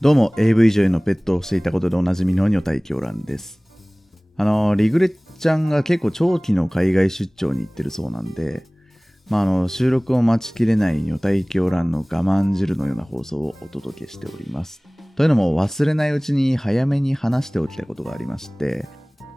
どうも AV 女優のペットをしていたことでおなじみの女体狂乱です。あのリグレッちゃんが結構長期の海外出張に行ってるそうなんでまあ、あの収録を待ちきれない女体狂乱の我慢汁のような放送をお届けしております。というのも忘れないうちに早めに話しておきたいことがありまして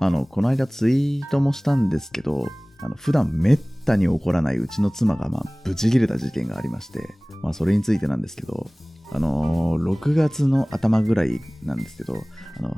あのこの間ツイートもしたんですけどあの普段めったに起こらないうちの妻がまあブチ切れた事件がありまして、まあ、それについてなんですけどあのー、6月の頭ぐらいなんですけど、あの、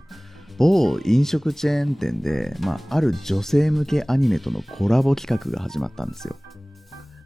某飲食チェーン店で、まあ、ある女性向けアニメとのコラボ企画が始まったんですよ。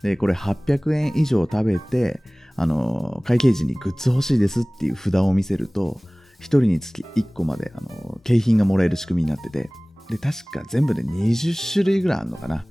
で、これ800円以上食べて、あのー、会計時にグッズ欲しいですっていう札を見せると、1人につき1個まで、あのー、景品がもらえる仕組みになってて、で、確か全部で20種類ぐらいあるのかな。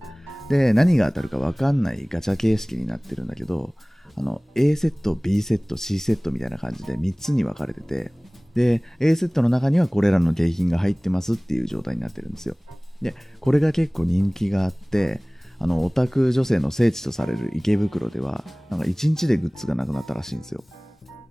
で、何が当たるか分かんないガチャ形式になってるんだけど、あの A セット B セット C セットみたいな感じで3つに分かれててで A セットの中にはこれらの景品が入ってますっていう状態になってるんですよ。でこれが結構人気があってあのオタク女性の聖地とされる池袋ではなんか1日でグッズがなくなったらしいんですよ。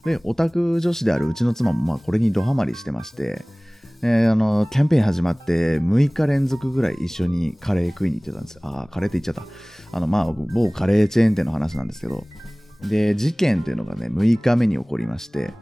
でオタク女子であるうちの妻もまあこれにドハマりしてましてえー、あのキャンペーン始まって6日連続ぐらい一緒にカレー食いに行ってたんです。ああカレーって言っちゃった。あのまあ某カレーチェーン店の話なんですけどで事件というのがね6日目に起こりまして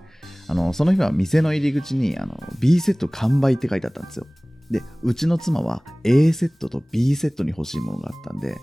あのその日は店の入り口にあの B セット完売って書いてあったんですよ。でうちの妻は A セットと B セットに欲しいものがあったんで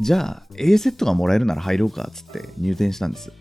じゃあ A セットがもらえるなら入ろうかっつって入店したんです。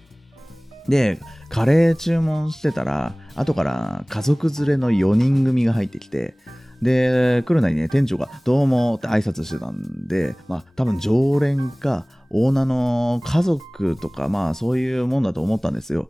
でカレー注文してたら後から家族連れの4人組が入ってきてで来るなりね店長が「どうも」って挨拶してたんでまあ多分常連かオーナーの家族とかまあそういうもんだと思ったんですよ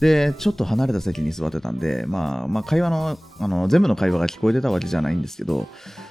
でちょっと離れた席に座ってたんで、まあ、まあ会話のあの全部の会話が聞こえてたわけじゃないんですけど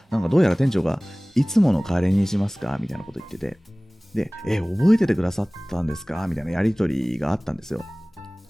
なんかどうやら店長が「いつものカレーにしますか?」みたいなこと言っててで「え覚えててくださったんですか?」みたいなやり取りがあったんですよ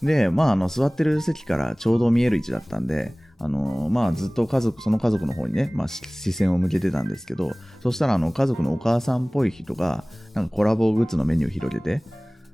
でまああの座ってる席からちょうど見える位置だったんであのまあ、ずっと家族、その家族の方にね、まあ、視線を向けてたんですけど、そしたらあの家族のお母さんっぽい人が、なんかコラボグッズのメニューを広げて、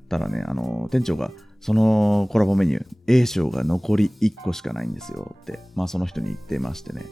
たらね、あの店長が、そのコラボメニュー、A 賞が残り1個しかないんですよって、まあ、その人に言ってましてね。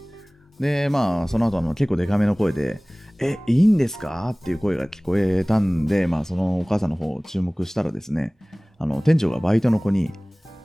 で、まあ、その後あの結構デカめの声で、え、いいんですか？っていう声が聞こえたんで、まあ、そのお母さんの方を注目したらですね、あの店長がバイトの子に、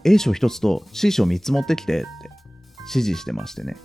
A 賞1つと C 賞3つ持ってきてって指示してましてね。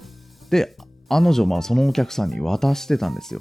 で、あの女、まあ、そのお客さんに渡してたんですよ。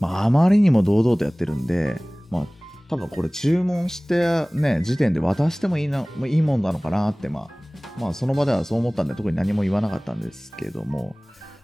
まあ、あまりにも堂々とやってるんで、まあ、多分これ注文してね、時点で渡してもいいないいもんなのかなって、まあ、まあ、その場ではそう思ったんで、特に何も言わなかったんですけども、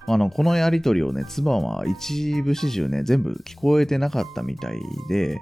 あの、このやりとりをね、妻は一部始終ね、全部聞こえてなかったみたいで、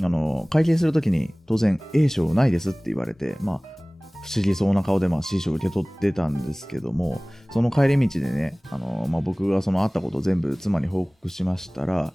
あの、会計するときに当然 A 賞ないですって言われて、まあ、不思議そうな顔でまあ C 賞受け取ってたんですけどもその帰り道でね、あのまあ、僕がその会ったことを全部妻に報告しましたら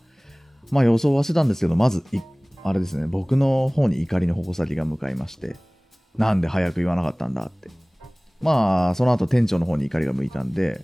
まあ予想はしてたんですけどまずあれですね僕の方に怒りの矛先が向かいましてなんで早く言わなかったんだって。まあその後店長の方に怒りが向いたんで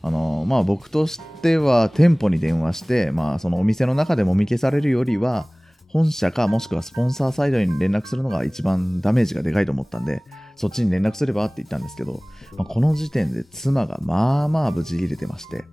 あのまあ僕としては店舗に電話してまあそのお店の中でもみ消されるよりは本社かもしくはスポンサーサイドに連絡するのが一番ダメージがでかいと思ったんで、そっちに連絡すればって言ったんですけど、まあ、この時点で妻がまあまあブチ切れてまして、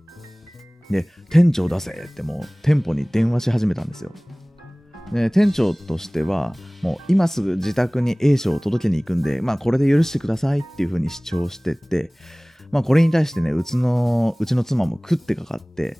で、店長出せってもう店舗に電話し始めたんですよ。で店長としては、もう今すぐ自宅に A 賞を届けに行くんで、まあこれで許してくださいっていう風に主張してて、まあこれに対してね、うちの、うちの妻も食ってかかって、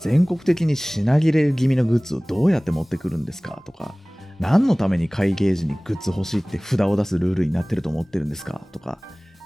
全国的に品切れ気味のグッズをどうやって持ってくるんですかとか、何のために会計時にグッズ欲しいって札を出すルールになってると思ってるんですか？とか、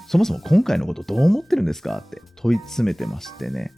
そもそも今回のことどう思ってるんですか？って問い詰めてましてね。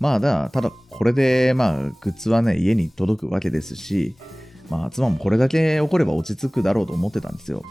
まあだ、ただこれでまあグッズはね、家に届くわけですし、まあ妻もこれだけ怒れば落ち着くだろうと思ってたんですよ。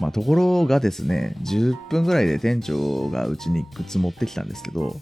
まあところがですね、10分ぐらいで店長がうちにグッズ持ってきたんですけど、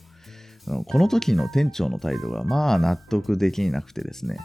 この時の店長の態度がまあ納得できなくてですね、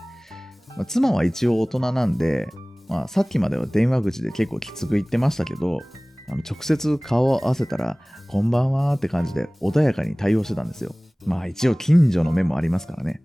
まあ、妻は一応大人なんで、まあ、さっきまでは電話口で結構きつく言ってましたけど、あの直接顔を合わせたら、こんばんはって感じで穏やかに対応してたんですよ。まあ一応近所の目もありますからね。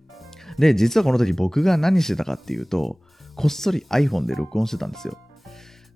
で、実はこの時僕が何してたかっていうと、こっそり iPhone で録音してたんですよ。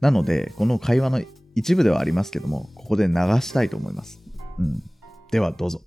なので、この会話の一部ではありますけども、ここで流したいと思います。うん。では、どうぞ。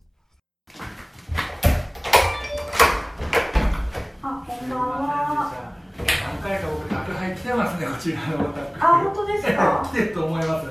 ちらのお宅あ、本当ですか？来。てると思います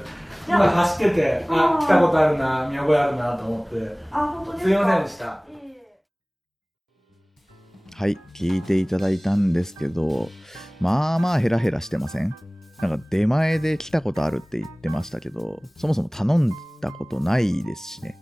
今あ走っててあ来たことあるな見覚えあるなと思ってあ、本当ですか？すいませんでしたいえいえはい、聞いていただいたんですけど、まあまあヘラヘラしてません？なんか出前で来たことあるって言ってましたけど、そもそも頼んだことないですしね。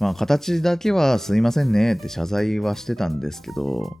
まあ形だけはすいませんねって謝罪はしてたんですけど、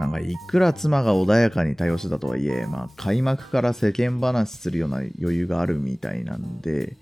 なんかいくら妻が穏やかに対応してたとはいえ、まあ開幕から世間話するような余裕があるみたいなんで、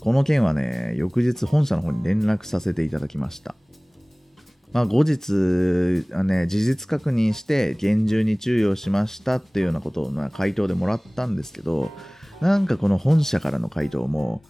この件はね、翌日本社の方に連絡させていただきました。まあ、後日、ね、事実確認して厳重に注意をしましたっていうようなことを、まあ、回答でもらったんですけどなんかこの本社からの回答も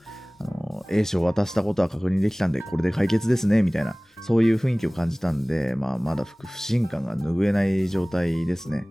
あの A 賞渡したことは確認できたんでこれで解決ですねみたいなそういう雰囲気を感じたんで、まあ、まだ不信感が拭えない状態ですね。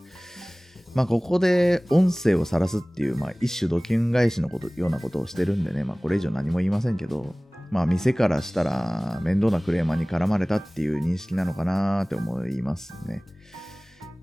まあ、ここで音声を晒すっていう、まあ、一種ドキュン返しのことようなことをしてるんでね、まあ、これ以上何も言いませんけど、まあ、店からしたら面倒なクレーマーに絡まれたっていう認識なのかなって思いますね。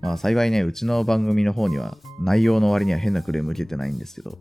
まあ、幸いね、うちの番組の方には内容の割には変なクレーム受けてないんですけど、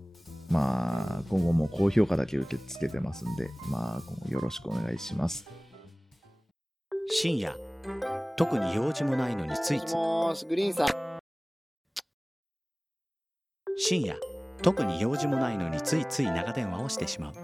まあ、今後も高評価だけ受け付けてますんで、まあ、今後よろしくお願いします。深夜特に用事もないのについついもーし、グリーンさん。深夜特に用事もないのについつい長電話をしてしまう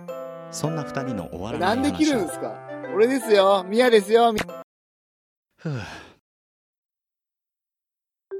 そんな二人の終わらなないんで切るんですか？俺ですよ。ミヤですよ。みふう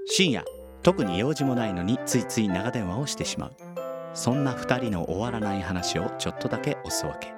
深夜特に用事もないのについつい長電話をしてしまうそんな二人の終わらない話をちょっとだけおすわけ。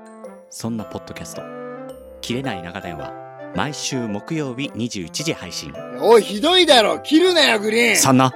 そんなポッドキャスト「切れない長電話」毎週木曜日21時配信。おい、ひどいだろ。切るなよ、グリーン。そんな。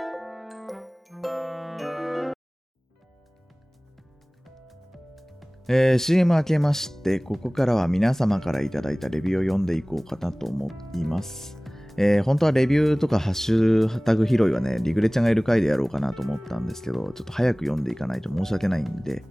えー CM 明けまして、ここからは皆様からいただいたレビューを読んでいこうかなと思います。えー本当はレビューとかハッシュタグ拾いはね、リグレちゃんがいる回でやろうかなと思ったんですけど、ちょっと早く読んでいかないと申し訳ないんで、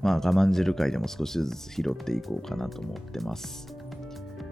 まあ我慢汁回でも少しずつ拾っていこうかなと思ってます。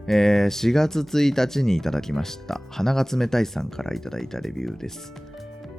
えー4月1日にいただきました、鼻が冷たいさんからいただいたレビューです。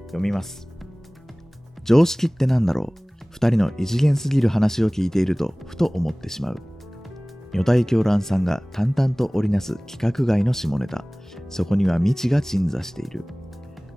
読みます。常識ってなんだろう？二人の異次元すぎる話を聞いているとふと思ってしまう女体狂乱さんが淡々と織りなす規格外の下ネタ。そこには未知が鎮座している。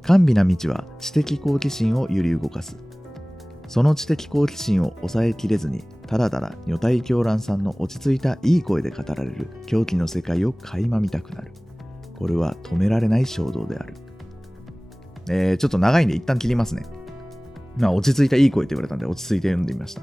甘美な未知は知的好奇心を揺り動かす。その知的好奇心を抑えきれずにただただ女体狂乱さんの落ち着いたいい声で語られる。狂気の世界を垣間見たくなる。これは止められない衝動である。えー、ちょっと長いんで一旦切りますね。まあ、落ち着いたいい声って言われたんで、落ち着いて読んでみました。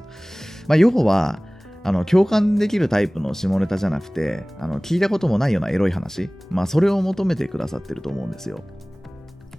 まあ、要は、あの、共感できるタイプの下ネタじゃなくて、あの、聞いたこともないようなエロい話、まあ、それを求めてくださってると思うんですよ。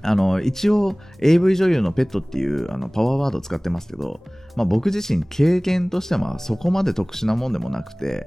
あの、一応、AV 女優のペットっていうあのパワーワード使ってますけど、まあ、僕自身経験としてはそこまで特殊なもんでもなくて、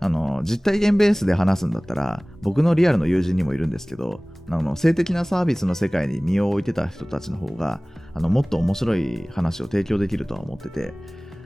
あの実体験ベースで話すんだったら僕のリアルの友人にもいるんですけどあの性的なサービスの世界に身を置いてた人たちの方があのもっと面白い話を提供できるとは思ってて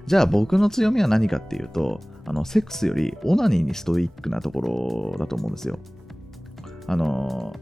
じゃあ僕の強みは何かっていうとあのセックスよりオナニーにストイックなところだと思うんですよ。あの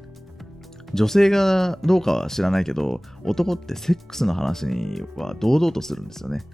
女性がどうかは知らないけど男ってセックスの話には堂々とするんですよね。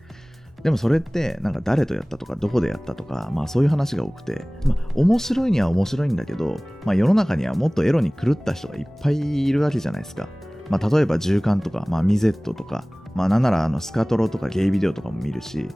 でもそれってなんか誰とやったとかどこでやったとか、まあ、そういう話が多くて、まあ、面白いには面白いんだけど、まあ、世の中にはもっとエロに狂った人がいっぱいいるわけじゃないですか、まあ、例えば銃艦とか、まあ、ミゼットとか、まあ、なんならあのスカトロとかゲイビデオとかも見るし、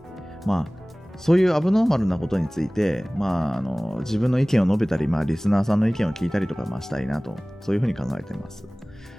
まあ、そういうアブノーマルなことについて、まあ、あの自分の意見を述べたり、まあ、リスナーさんの意見を聞いたりとか、まあ、したいなとそういうふうに考えています、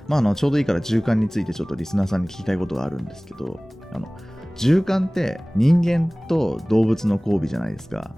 まあ、あのちょうどいいから銃艦についてちょっとリスナーさんに聞きたいことがあるんですけどあの銃艦って人間と動物の交尾じゃないですか。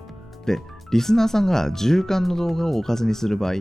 で、リスナーさんが銃艦の動画をおかずにする場合、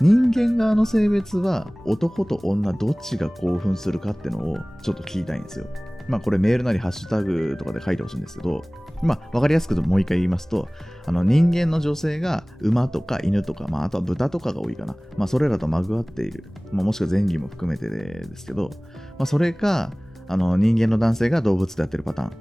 人間側の性別は男と女どっちが興奮するかってのをちょっと聞きたいんですよ。まあこれメールなりハッシュタグとかで書いてほしいんですけど、まあわかりやすくもう一回言いますと、あの人間の女性が馬とか犬とか、まああとは豚とかが多いかな。まあそれらとまぐわっている。まあもしくは前儀も含めてですけど、まあそれか、あの人間の男性が動物でやってるパターン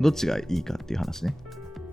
どっちがいいかっていう話ね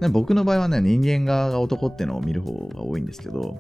僕の場合はね、人間側が男ってのを見る方が多いんですけど、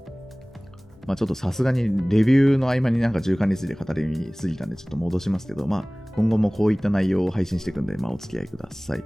まあちょっとさすがにレビューの合間になんか循環について語りすぎたんでちょっと戻しますけど、まあ今後もこういった内容を配信していくんで、まあお付き合いください。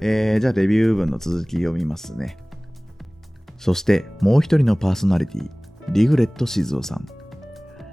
えー、じゃあレビュー文の続き読みますね。そしてもう一人のパーソナリティ、リグレット静雄さん。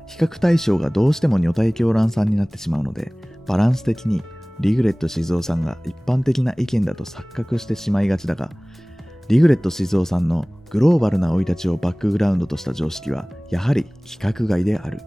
比較対象がどうしても女体狂乱さんになってしまうので、バランス的にリグレット静雄さんが一般的な意見だと錯覚してしまいがちだが、リグレット静雄さんのグローバルな生い立ちをバックグラウンドとした常識はやはり規格外である。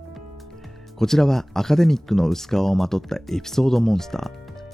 こちらはアカデミックの薄皮をまとったエピソードモンスター。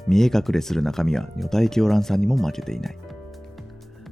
見え隠れする中身は女体狂乱さんにも負けていない。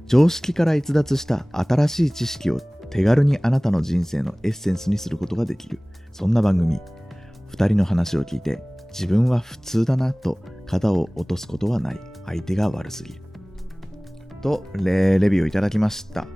常識から逸脱した新しい知識を手軽にあなたの人生のエッセンスにすることができる。そんな番組。二人の話を聞いて自分は普通だなと肩を落とすことはない。相手が悪すぎる。とレレビューをいただきました。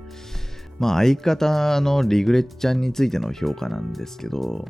まあ相方のリグレッちゃんについての評価なんですけど、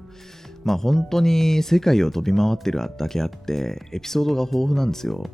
まあ本当に世界を飛び回ってるだけあって、エピソードが豊富なんですよ。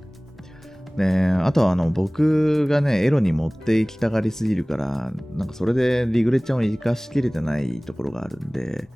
ねあとはあの僕がね、エロに持っていきたがりすぎるから、なんかそれでリグレッちゃんを生かしきれてないところがあるんで、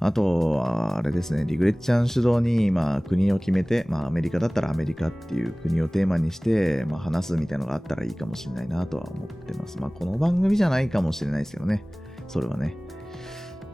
あとは、あれですね、リグレッちゃん主導に、まあ、国を決めて、まあ、アメリカだったらアメリカっていう国をテーマにして、まあ、話すみたいなのがあったらいいかもしれないなとは思ってます。まあ、この番組じゃないかもしれないですけどね、それはね。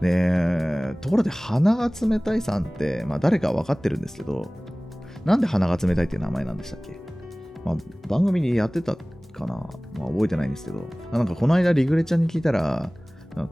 で、ところで、鼻が冷たいさんって、まあ、誰か分かってるんですけど、なんで鼻が冷たいっていう名前なんでしたっけ？まあ、番組にやってたかな？まあ、覚えてないんですけど、なんかこの間リグレちゃんに聞いたら、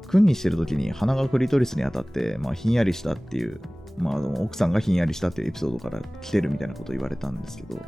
訓にしてる時に鼻がクリトリスに当たって、まあ、ひんやりしたっていう、まあ、奥さんがひんやりしたっていうエピソードから来てるみたいなこと言われたんですけど、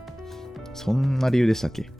そんな理由でしたっけ？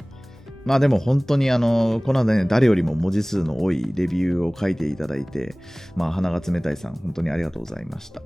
まあでも本当にあの、この間ね、誰よりも文字数の多いレビューを書いていただいて、まあ鼻が冷たいさん、本当にありがとうございました。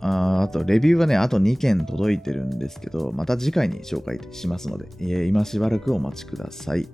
ああと、レビューはね、あと2件届いてるんですけど、また次回に紹介しますので、えー今しばらくお待ちください。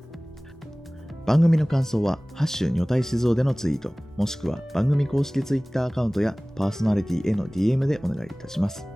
番組の感想は、ハッシュ女体静雄でのツイート、もしくは番組公式ツイッターアカウントやパーソナリティへの DM でお願いいたします。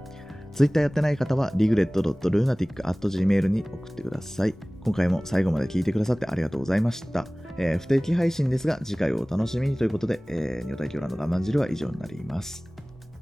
ツイッターやってない方は、regret.lunatic.gmail に送ってください。今回も最後まで聞いてくださってありがとうございました。えー不定期配信ですが、次回をお楽しみにということで、えー、女体狂乱の我慢汁は以上になります。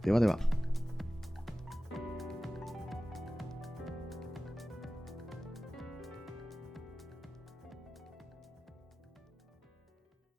ではでは。